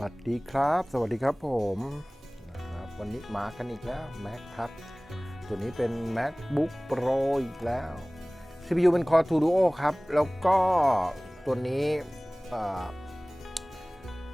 วัสดีครับ สวัสดีครับผมนะครับวันนี้มากันอีกแล้ว Mac ครับตัวนี้เป็น MacBook Pro อีกแล้ว CPU เป็น Core 2 Duo ครับ แล้วก็ตัวนี้เอ่อ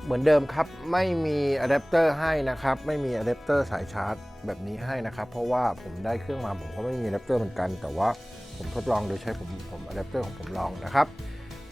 เหมือนเดิมครับ ไม่มีอะแดปเตอร์ให้นะครับ ไม่มีอะแดปเตอร์สายชาร์จแบบนี้ให้นะครับ เพราะว่าผมได้เครื่องมาผมก็ไม่มีอะแดปเตอร์เหมือนกัน แต่ว่าผมทดลองโดยใช้ผมผมอะแดปเตอร์ของผมลองนะครับ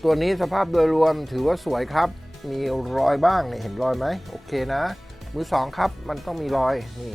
ตัวนี้สภาพโดยรวมถือว่าสวยครับ มีรอยบ้างเนี่ยเห็นรอยไหมโอเคนะ มือสองครับมันต้องมีรอยนี่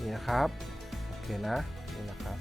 นี่นะครับโอเคนะนี่นะครับ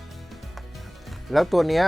แล้วตัวเนี้ย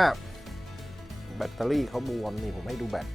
แบตเตอรี่เขาบวมนี่ผมให้ดูแบต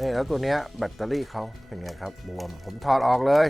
นี่แล้วตัวเนี้ยแบตเตอรี่เขาเป็นไงครับบวม ผมถอดออกเลย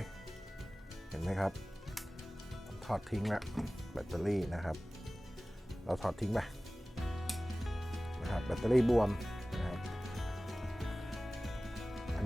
เห็นไหมครับผมถอดทิ้งละแบตเตอรี่นะครับ เราถอดทิ้งไปนะครับแบตเตอรี่บวม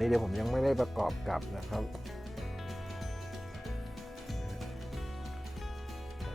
นี้เดี๋ยวผมยังไม่ได้ประกอบกับนะครับ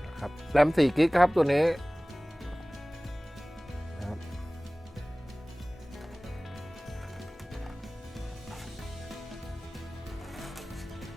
นะครับแรม4กิกครับตัวนี้นะครับ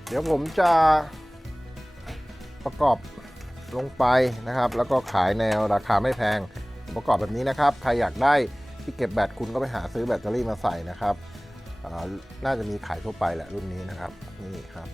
เดี๋ยวผมจะประกอบลงไปนะครับ แล้วก็ขายแนวราคาไม่แพงประกอบแบบนี้นะครับ ใครอยากได้ที่เก็บแบตคุณก็ไปหาซื้อแบตเตอรี่มาใส่นะครับ น่าจะมีขายทั่วไปแหละรุ่นนี้นะครับนี่ครับ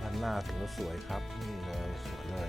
ด้านหน้าถือว่าสวยครับนี่เลยสวยเลย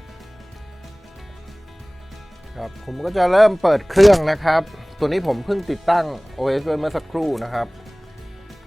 ครับผมก็จะเริ่มเปิดเครื่องนะครับ ตัวนี้ผมเพิ่งติดตั้ง OS ไว้เมื่อสักครู่นะครับ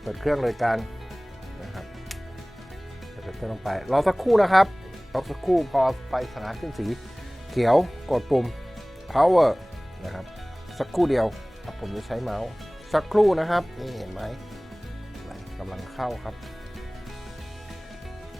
เปิดเครื่องโดยการนะครับเปิดเครื่องลงไปรอสักครู่นะครับรอสักครู่พอไฟสถาขึ้นสีเขียวกดปุ่ม power นะครับ สักครู่เดียวครับผมจะใช้เมาส์สักครู่นะครับ นี่เห็นไหมไกำลังเข้าครับ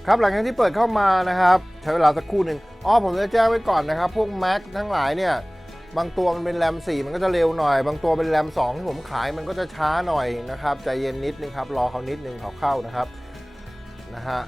ครับหลังจากที่เปิดเข้ามานะครับ ใช้เวลาสักครู่หนึ่งอ๋อผมจะแจ้งไว้ก่อนนะครับ พวก Mac ทั้งหลายเนี่ยบางตัวมันเป็นแรม 4 มันก็จะเร็วหน่อย บางตัวเป็นแรม 2 ที่ผมขายมันก็จะช้าหน่อยนะครับ ใจเย็นนิดนึงครับ รอเขานิดนึงเขาเข้านะครับ นะฮะ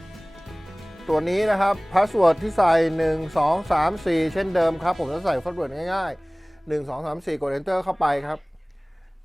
ตัวนี้นะครับพาสเวิร์ดที่ใส่ 1 2 3 4 เช่นเดิมครับ ผมจะใส่พาสเวิร์ดง่ายๆ 1 2 3 4 กด enter เข้าไปครับ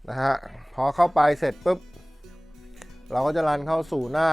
นะฮะพอเข้าไปเสร็จปุ๊บ เราก็จะรันเข้าสู่หน้า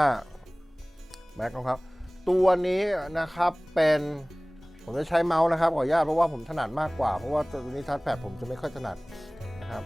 Mac นะครับ ตัวนี้นะครับเป็นผมจะใช้เมาส์นะครับขออนุญาตเพราะว่าผมถนัดมากกว่า เพราะว่าตัวนี้ทัชแพดผมจะไม่ค่อยถนัดนะครับ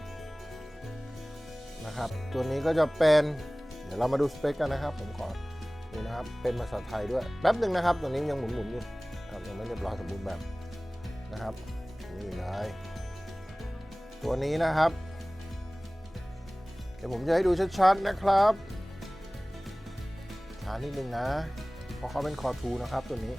นะครับ ตัวนี้ก็จะเป็นเดี๋ยวเรามาดูสเปคกันนะครับ ผมขอดูนะครับเป็นภาษาไทยด้วยแป๊บหนึ่งนะครับ ตัวนี้ยังหมุนๆอยู่ครับยังไม่เรียบร้อยสมบูรณ์แบบนะครับนี่เลย ตัวนี้นะครับ เดี๋ยวผมจะให้ดูชัดๆนะครับช้านิดนึงนะ เพราะเขาเป็นคอทูนะครับตัวนี้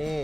นี่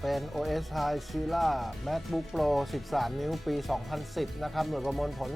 เป็น OS High Sierra MacBook Pro 13 นิ้วปี 2010 นะครับ หน่วยประมวลผล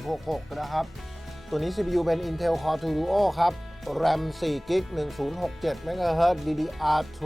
2.66 นะครับ ตัวนี้ CPU เป็น Intel Core 2 Duo ครับ RAM 4 g b 1067 MHz DDR3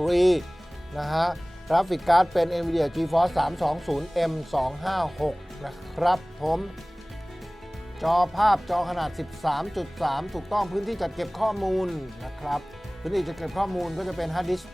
นะฮะ กราฟิกการ์ดเป็น NVIDIA GeForce 320 M256 นะครับผม จอภาพจอขนาด 13.3 ถูกต้องพื้นที่จัดเก็บข้อมูลนะครับ พื้นที่จัดเก็บข้อมูลก็จะเป็นฮาร์ดดิสก์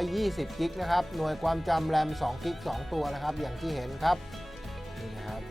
320 กิกนะครับ หน่วยความจำแรม2กิก2 ตัวนะครับ อย่างที่เห็นครับ นี่นะครับ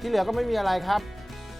ที่เหลือก็ไม่มีอะไรครับ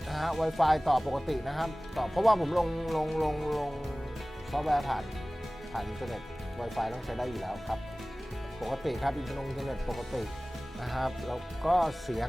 นะฮะ Wi-Fi ต่อปกตินะครับ ต่อเพราะว่าผมลงลงลงลงซอฟต์แวร์ผ่านผ่านอินเทอร์เน็ต Wi-Fi ต้องใช้ได้อยู่แล้วครับ ปกติครับอินเทอร์เน็ตปกตินะครับ แล้วก็เสียง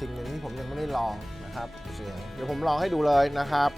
สิ่งหนึ่งที่ผมยังไม่ได้ลองนะครับ เสียง เดี๋ยวผมลองให้ดูเลยนะครับ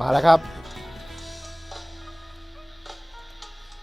มาแล้วครับ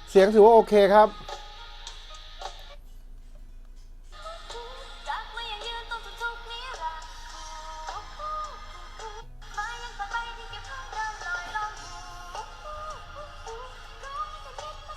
เสียงถือว่าโอเคครับ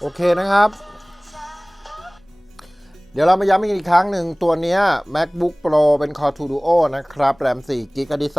โอเคนะครับ เดี๋ยวเรามาย้ำอีกครั้งหนึ่งตัวนี้ MacBook Pro เป็น Core 2 Duo นะครับแรม4 g b ที่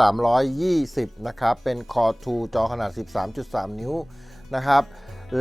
320 นะครับ เป็น Core 2 จอขนาด 13.3 นิ้วนะครับ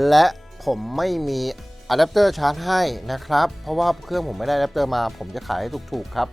และผมไม่มีอะแดปเตอร์ชาร์จให้นะครับ เพราะว่าเครื่องผมไม่ได้อะแดปเตอร์มา ผมจะขายให้ถูกๆครับ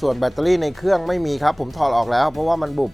ส่วนแบตเตอรี่ในเครื่องไม่มีครับ ผมถอดออกแล้ว เพราะว่ามันบุบ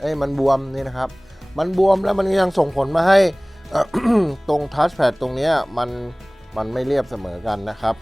เอ้ย มันบวมนี่นะครับ มันบวมแล้วมันยังส่งผลมาให้ ตรงทัชแพดตรงนี้มันมันไม่เรียบเสมอกันนะครับ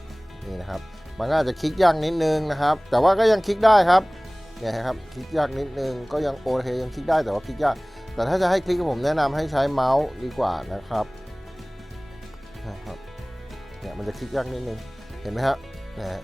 นี่นะครับ มันก็อาจจะคลิกยากนิดนึงนะครับ แต่ว่าก็ยังคลิกได้ครับเนี่ยครับคลิกยากนิดนึงก็ยังโอเคยังคลิกได้แต่ว่าคลิกยากแต่ถ้าจะให้คลิกผมแนะนำให้ใช้เมาส์ดีกว่านะครับนะครับเนี่ยมันจะคลิกยากนิดนึงเห็นไหมครับนะ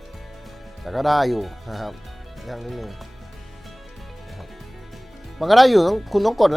แต่ก็ได้อยู่นะครับยากนิดนึงมันก็ได้อยู่ต้องคุณต้องกดแ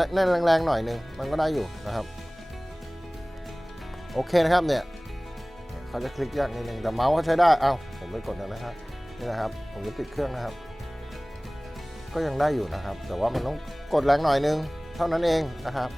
รงๆหน่อยนึงมันก็ได้อยู่นะครับ โอเคนะครับเนี่ยเขาจะคลิกยากนิดนึงแต่เมาส์เขาใช้ได้เอ้าผมไปกดแล้วนะครับนี่นะครับ ผมจะปิดเครื่องนะครับ ก็ยังได้อยู่นะครับ แต่ว่ามันต้องกดแรงหน่อยนึง เท่านั้นเองนะครับ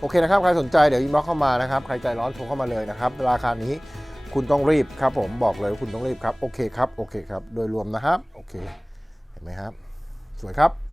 โอเคนะครับใครสนใจเดี๋ยวอินบ็อกเข้ามานะครับใครใจร้อนโทรเข้ามาเลยนะครับราคานี้คุณต้องรีบครับผมบอกเลยว่าคุณต้องรีบครับโอเคครับโอเคครับ โดยรวมนะครับ โอเค เห็นไหมครับ สวยครับ